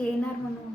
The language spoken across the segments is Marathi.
येणार म्हणून.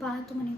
पाहतो म्हणे.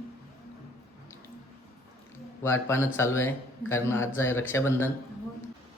वाट पाहणं चालू आहे कारण आज आहे रक्षाबंधन. हो.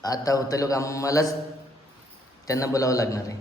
आता होतं लोक आम्हालाच त्यांना बोलावं लागणार आहे.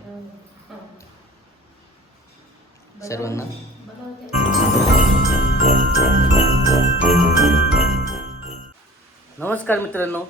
सर्वांना. नमस्कार मित्रांनो.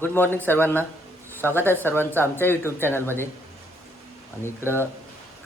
गुड मॉर्निंग सर्वांना. स्वागत आहे सर्वांचं आमच्या यूट्यूब चॅनलमध्ये आणि इकडं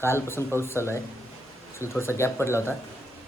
कालपासून पाऊस चालू आहे. ॲक्च्युली थोडासा गॅप पडला होता.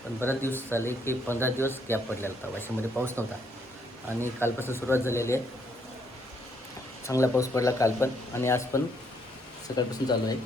पण बऱ्याच दिवस झाले की पंधरा दिवस गॅप पडलेला होता. वाशिममध्ये पाऊस नव्हता. आणि कालपासून सुरुवात झालेली आहे. चांगला पाऊस पडला काल पण आणि आज पण सकाळपासून चालू आहे.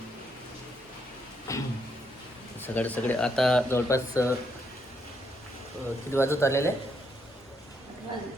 सकाळी सगळे आता जवळपास किती वाजत आलेले? आहे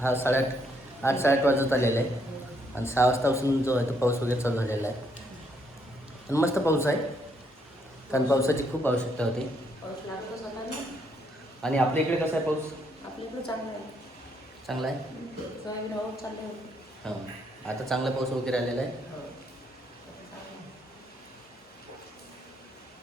हा साडेआठ आठ साडेआठ वाजत आलेला. आहे आणि सहा वाजतापासून जो आहे तो पाऊस वगैरे चालू झालेला आहे. मस्त पाऊस आहे. कारण पावसाची खूप आवश्यकता होती. पाऊस लागतोच आता ना. आणि आपल्या इकडे कसा आहे पाऊस? चांगलं आहे. चांगला आहे? सोयाबीन हवा चाललं आहे हां. आता चांगला पाऊस वगैरे आलेला आहे.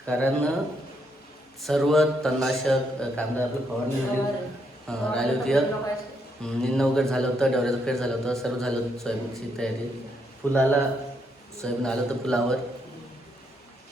कारण सर्व तणनाशक अ, काय म्हणतात आपलं फवारणी. झाली हां राहिली होती. हं, निन्न वगैरे झालं होतं डवऱ्याचं फेड झालं होतं सर्व झालं होतं सोयाबीनची तयारी. फुलाला सोयाबीन आलं होतं फुलावर. फार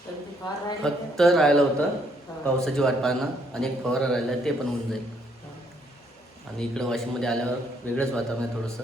फक्त राहिलं होतं पावसाची वाट पाहणं आणि एक फवारा राहिला ते पण होऊन जाईल. आणि इकडं वाशिममध्ये आल्यावर वेगळंच वातावरण आहे थोडंसं.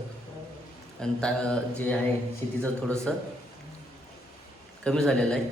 आणि ता जे आहे शेतीचं थोडंसं कमी झालेलं आहे.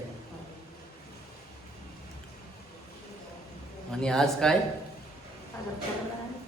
आणि आज काय?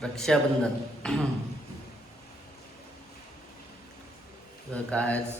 रक्षाबंधन. काय आज?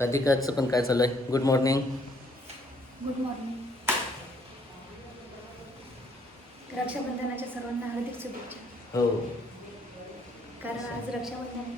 राधिकाचं पण काय चालू आहे? गुड मॉर्निंग गुड मॉर्निंग रक्षाबंधनाच्या सर्वांना हार्दिक शुभेच्छा. हो. कारण आज रक्षाबंधन आहे.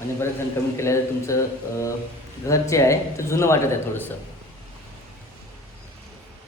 आणि बरेच जण कमेंट केलं आहे तुमचं अं, घर जे आहे ते जुनं वाटत आहे थोडंसं.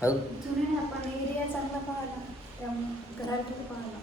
हो. जुने नाही आपण एरिया चांगला पाहिला त्यामुळे घरात थोडं पाहिला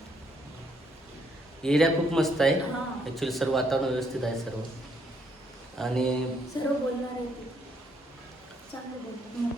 एरिया खूप मस्त आहे. हां. ॲक्च्युली सर्व वातावरण व्यवस्थित आहे सर्व. आणि सर्व बोलणार आहे ते. चांगलं बोलतात.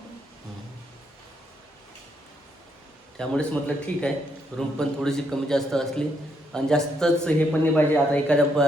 त्यामुळेच म्हटलं ठीक आहे. रूम पण थोडीशी कमी जास्त असली. आणि जास्तच हे पण नाही पाहिजे. आता एखाद्या बा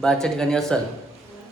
बारच्या ठिकाणी असेल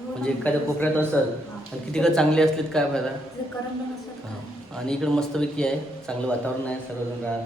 म्हणजे एखाद्या कोपऱ्यात असेल आणि किती का चांगली असली तर काय फायदा जर करमलं नसेल तर. हां. आणि इकडं मस्तपैकी आहे. चांगलं वातावरण आहे. सर्वजण रा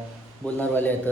बोलणारवाले आहेत.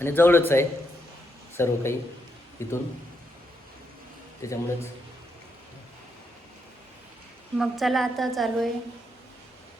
आणि जवळच आहे सर्व काही इथून. त्याच्यामुळेच मग चला आता चालू आहे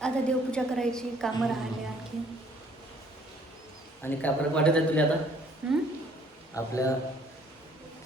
आता देवपूजा करायची कामं राहिले आणखी. आणि काय फरक वाटत आहे तुला आता? हं? आपल्या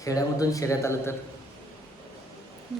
खेड्यामधून शर्यात आलं तर?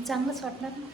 चांगलंच वाटणार ना.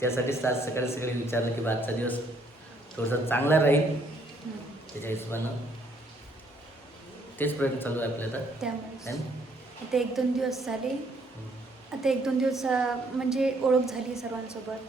त्यासाठीच आज सकाळी सकाळी विचारलं की आजचा दिवस थोडासा चांगला राहील. त्याच्या हिशोबानं तेच प्रयत्न चालू आहे आपल्या आता है त्यामुळे ना? आता एक दोन दिवस झाले. आता एक दोन दिवस म्हणजे ओळख झाली सर्वांसोबत.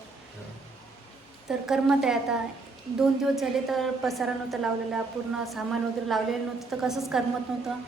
तर करमत आहे आता. दोन दिवस झाले तर पसारा नव्हता लावलेला पूर्ण सामान वगैरे लावलेलं नव्हतं तर कसंच करमत नव्हतं.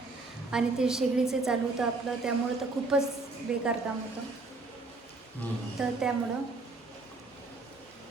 आणि ते शेगडीचे चालू होतं आपलं त्यामुळं तर खूपच बेकार काम होतं. तर त्यामुळं.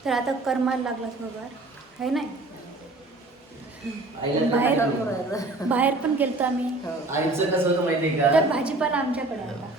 तर आता करमायला लागला थोडंफार आहे नाही बाहेर. बाहेर पण गेलतो आम्ही. हो. आईचं कसं होतं माहिती आहे तर का भाजीपाला आमच्याकडे आता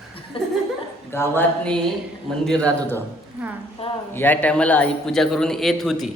गावातनी मंदिर राहत होतं. या टायमाला आई पूजा करून येत होती.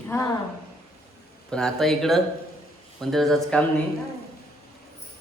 पण आता इकडं मंदिराचं काम नाही.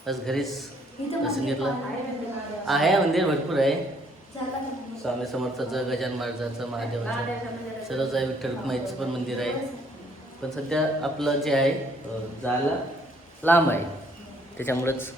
बस घरीच मंदिर घेतलं. आहे. मंदिर भरपूर आहे. स्वामी समर्थाचं गजान महाराजाचं महादेवाचं. सर्वच आहे. विठ्ठल रुक्माईचं पण मंदिर आहे. पण सध्या आपलं जे आहे जायला लांब आहे. त्याच्यामुळेच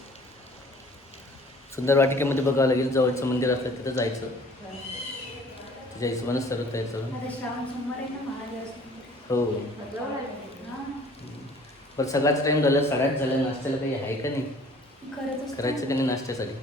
सुंदर वाटिकेमध्ये बघावं लागेल जवळचं मंदिर असलं तिथं जायचं. त्याच्या हिशोबानं ना महादेवाचं हो. पण सगळाच टाईम झालं साडेआठ झालं नाश्त्याला काही आहे का नाही. करायचं का नाही नाश्त्यासाठी.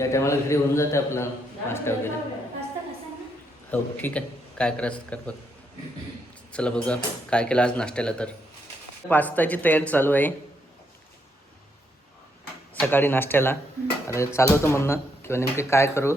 या टायमाला घरी होऊन जाते आपला नाश्ता वगैरे? हो ठीक आहे. काय करायचं कर बघ. चला बघा काय केलं आज नाश्त्याला तर. पास्ताची तयारी चालू आहे. सकाळी नाश्त्याला. आता चालू होतं म्हणणं किंवा नेमके काय करू?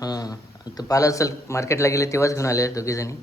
हां. तर पाला चल मार्केटला गेले तेव्हाच घेऊन आले दोघी जणी.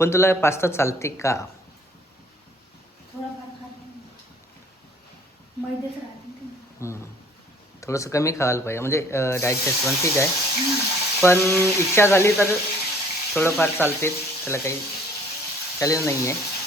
पण तुला पास्ता चालते का? थोडंसं कमी खायला पाहिजे. म्हणजे डायजेस्ट पण ठीक आहे. पण इच्छा झाली तर थोडंफार चालते. त्याला काही चॅलेंज नाही आहे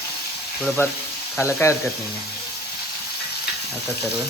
थोडंफार खायला काय हरकत नाही आहे आता सर्व.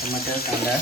टमाटर कांदा.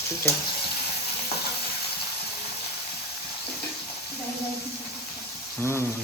ठीक आहे.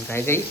काय काही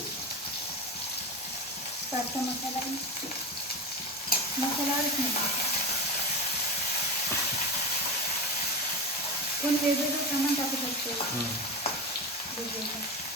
कोण वेगवेगळं सामान टाकू शकतो.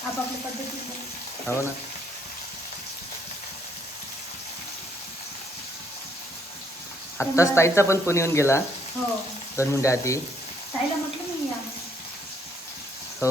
आपापल्या पद्धतीने. हो ना. आत्ताच ताईचा पण फोन येऊन गेला. हो. दोन मिनिटं आधी. ताईला म्हटलं मी या. हो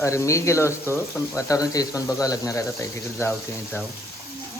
अरे मी गेलो असतो पण वातावरणाचे हिशोबाने बघावं लागणार आता ताईच्याकडे जाऊ की नाही जाऊ.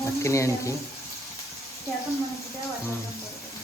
नक्की नाही आणखी. त्या पण म्हणत होत्या वातावरण हम्म. बरोबर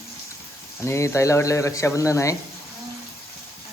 नाही. आणि ताईला वाटलं रक्षाबंधन आहे. हा.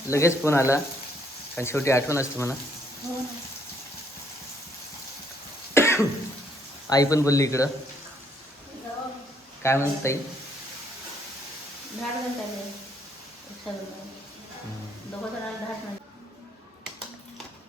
लगेच फोन आला. कारण शेवटी आठवण असते म्हणा हो ना आई पण बोलली इकडं. काय म्हणत ताई? नाही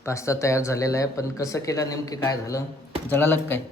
पास्ता तयार झालेला आहे पण कसं केलं नेमके काय झालं? जळालं काय.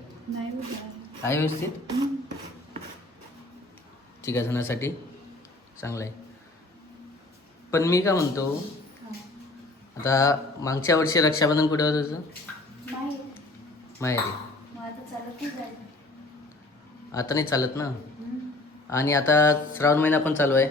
आहे व्यवस्थित? हम्म. चिकासण्यासाठी चांगलं आहे. पण मी काय म्हणतो. आता मागच्या वर्षी रक्षाबंधन कुठे होतं तुझं? मग आता नाही चालत ना? आणि आता श्रावण महिना पण चालू आहे.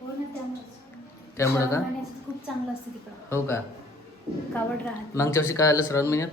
त्यामुळे त्यामुळं का? खूप चांगलं असतं तिकडं हो का? कावड राहत मागच्या वर्षी काय आलं श्रावण महिन्यात?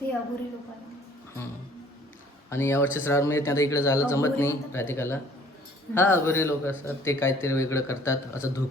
ते अघोरी लोकांना हम्म. आणि यावर्षी श्रावण महिन्यात आता इकडे झालं जमत नाही राधिकाला. हा अगोरी लोक असतात. ते काहीतरी वेगळं करतात. असं धूप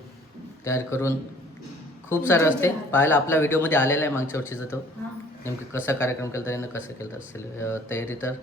तयार करून खूप सारं असते. पाहायला आपल्या व्हिडिओमध्ये आलेला आहे मागच्या वर्षीचा तो. हा नेमकी कसा कार्यक्रम केला त्याने कसं केलं असेल अं, तयारी तर.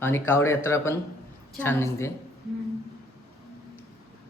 आणि कावड यात्रा पण छान निघते.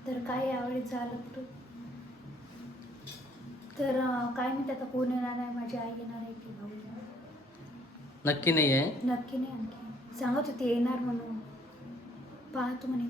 तर काय यावेळी झालं तर तर काय मी आता कोण येणार आहे माझी आई येणार आहे की भाऊ? नक्की नाही आहे. नक्की नाही आणखी. सांगत होते येणार म्हणून. पाहतो म्हणे.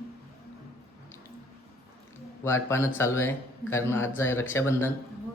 वाट पाहणं चालू आहे कारण आज आहे रक्षाबंधन. हो.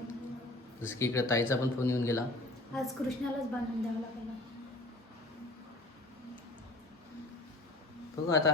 जसं की इकडे ताईचा पण फोन येऊन गेला. आज कृष्णालाच बांधून द्यावं लागेल बघू आता.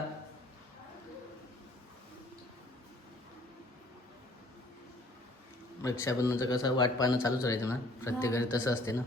रक्षाबंधनचं कसं वाट पाहणं चालूच राहायचं ना? प्रत्येक घरी तसं असते ना?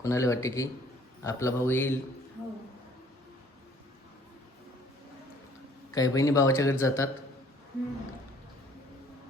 कोणाला वाटते की आपला भाऊ येईल? हो. काही बहिणी भावाच्या घरी जातात.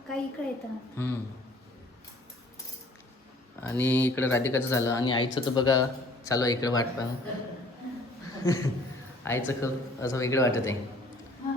काही इकडे येतात. हम्म. आणि इकडं राधिकाचं झालं आणि आईचं तर बघा चालू आहे इकडं वाट पाहणं आईचं खूप असं वेगळं वाटत आहे हा.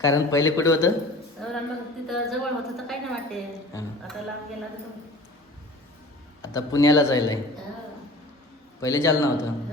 कारण पहिले कुठे होतं तर मग तिथं जवळ होतं तर काही नाही वाटते हं. आता लांब गेला तर तो- आता पुण्याला जायला आहे हं. पहिले जालना होतं हं.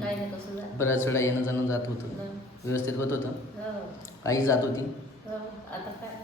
काही बऱ्याच वेळा येणं जाणं जात होतं हं. व्यवस्थित होत होतं हं. आई जात होती हं. आता काय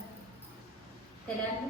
त्याला आणलं?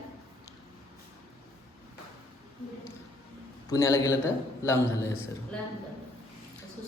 पुण्याला गेलं तर लांब झालं. आहे सर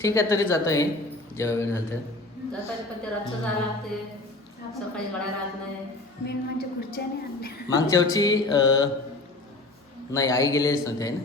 ठीक आहे तरी जातं आहे जेव्हा वेळ झालं तर मागच्या वर्षी नाही. आई गेलेलीच नव्हती आहे ना?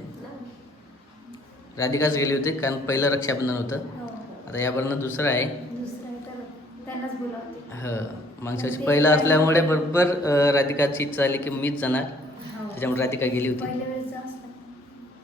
राधिकाच गेली होती कारण पहिलं रक्षाबंधन होतं. हो. आता यावरनं दुसरं आहे. दुसरं आहे तर त्यांनाच बोलावते. ह मागच्या वर्षी पहिलं असल्यामुळे बरोबर राधिकाची इच्छा झाली की मीच जाणार. हो. त्याच्यामुळे राधिका गेली होती.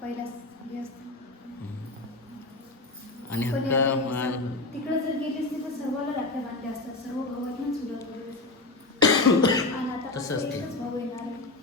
पहिलाच हे असतं आणि हक्का मान तिकडे जर गेली असती तर सर्वाला राख्या बांधल्या असतात. सर्व तसं असते.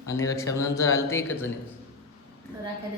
आणि रक्षाबंधन जर आलं तर एकच जण. राख्या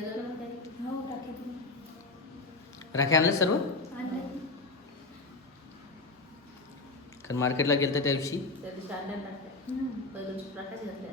हो आणले सर्व. कारण मार्केटला गेलं तर त्या दिवशी त्या दिवशी आणल्या राख्या हम्म. पहिल्या दिवशी राख्याच घातल्या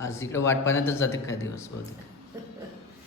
आज इकडे वाट पाण्यातच जाते काय दिवस बहुतेक.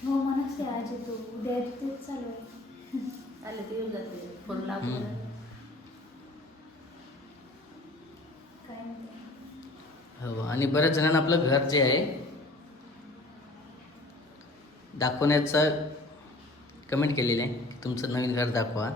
हो म्हणूनच ते आज येतो. उद्या येतो तेच चालू आहे. आले ते येऊन जाते. फोन लावतो हम्म. काय म्हणते? हो आणि बऱ्याच जणांना आपलं घर जे आहे दाखवण्याचं कमेंट केलेलं आहे की तुमचं नवीन घर दाखवा.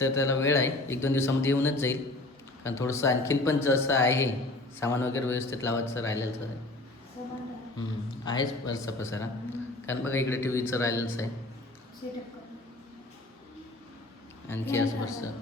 तर त्याला वेळ आहे. एक दोन दिवसामध्ये येऊनच जाईल. कारण थोडंसं आणखीन पण जसं आहे सामान वगैरे व्यवस्थित लावायचं राहिलेलंच आहे. आहेच वरचा पसारा कारण बघा इकडे टी व्हीचं राहिलेलंच आहे. आणखी असं बरंचसं.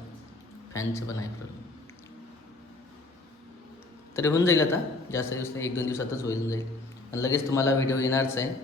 फॅनचं पण आहे प्रॉब्लेम तरी होऊन जाईल आता. जास्त दिवस नाही एक दोन दिवसातच होऊन जाईल. आणि लगेच तुम्हाला व्हिडिओ येणारच आहे.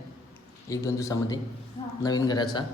एक दोन दिवसामध्ये. नवीन घराचा.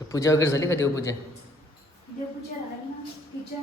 पूजा वगैरे झाली का देवपूजा? देवपूजा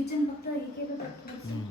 किचन किचन फक्त हे केलं होतं थोडंसं.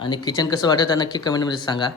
आणि किचन कसं वाटत आहे नक्की कमेंटमध्ये सांगा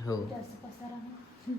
हो जास्त पसारा नाही.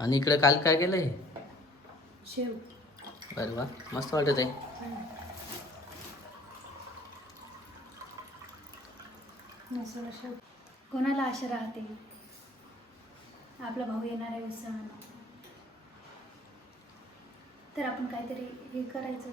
आणि इकडे काल काय केलं आहे शेव बरं वा मस्त वाटत आहे मसाला शेव कोणाला आशा राहते? आपला भाऊ येणार आहे उत्साहानं. तर आपण काहीतरी हे करायचं?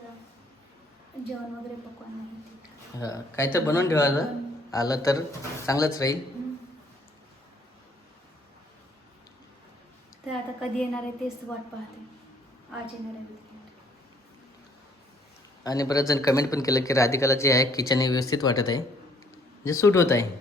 जेवण वगैरे पकवान नाही काय तर बनवून ठेवायला आलं. तर चांगलंच राहील. तर आता कधी येणार आहे तेच वाट पाहते. आज येणार आहे. आणि बरेच जण कमेंट पण केलं की राधिकाला जे आहे किचन हे व्यवस्थित वाटत आहे. म्हणजे सूट होत आहे.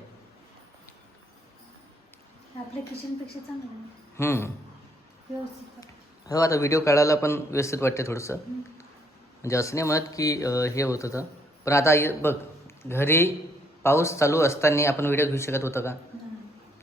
आपल्या किचनपेक्षा चांगलं हम्म. व्यवस्थित. हो आता व्हिडिओ काढायला पण व्यवस्थित वाटते थोडंसं. म्हणजे असं नाही म्हणत की अं, हे होत होतं पण आता हे बघ घरी पाऊस चालू असताना आपण व्हिडिओ घेऊ शकत होतं का.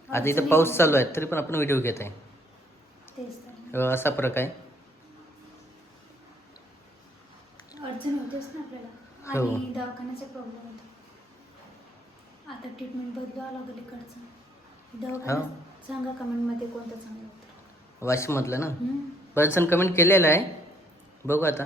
आता इथं पाऊस चालू आहे तरी पण आपण व्हिडिओ घेत आहे तेच तर अं, असा फरक आहे अडचणी होतेच ना आपल्याला हो. आणि दवाखान्याचा प्रॉब्लेम होता आता ट्रीटमेंट बदलावं लागेल इकडचं हो. दवाखान्यात सांगा कमेंटमध्ये कोणतं चांगलं होतं वाशिममधलं ना. बरेच जण कमेंट केलेलं आहे बघू आता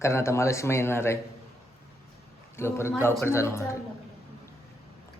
कारण आता महालक्ष्मी येणार आहे किंवा हो, परत गावकडे होणार. लागलं.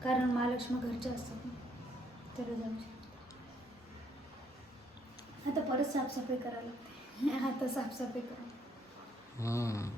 कारण महालक्ष्मी घरच्या असतात तर जाऊ. आता परत साफसफाई करायला लागते आता साफसफाई करा हम्म.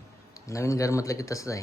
नवीन घर म्हटलं की तसंच आहे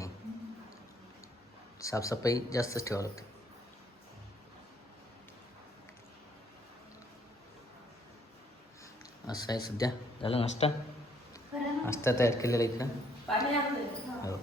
साफसफाई जास्तच ठेवावं लागते. असं आहे सध्या. झाला नाश्ता? नाश्ता तयार केलेला इकडं. हो.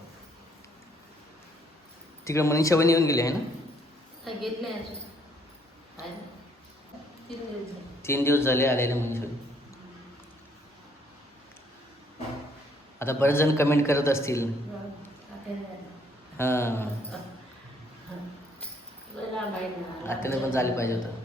तिकडे मनीषा बहिणी येऊन गेली आहे ना? तीन दिवस झाले. तीन दिवस झाले आलेले मनीषा आता बरेच जण कमेंट करत असतील. हं. आत्याने पण झाले पाहिजे होतं.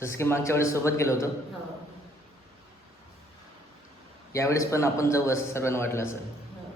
जसं की मागच्या वेळेस सोबत गेलो होतो हो. यावेळेस पण आपण जाऊ असं सर्वांना वाटलं असेल हो.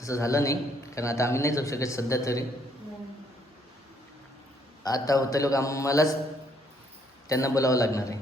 तसं झालं नाही कारण आता आम्ही नाही जाऊ शकत सध्या तरी. आता होतं लोक आम्हालाच त्यांना बोलावं लागणार आहे.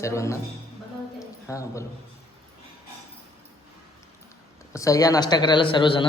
सर्वांना. हां बोलो असं या नाश्ता करायला सर्वजण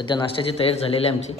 सध्या नाश्त्याची तयारी झालेली आहे आमची.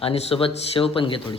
आणि सोबत शेव पण घे थोडी.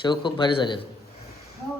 शेव खूप भारी झाले हो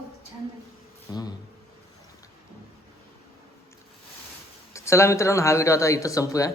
चला मित्रांनो हा व्हिडिओ आता इथं संपूया.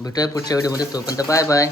भेटूया पुढच्या व्हिडिओमध्ये. तोपर्यंत बाय बाय.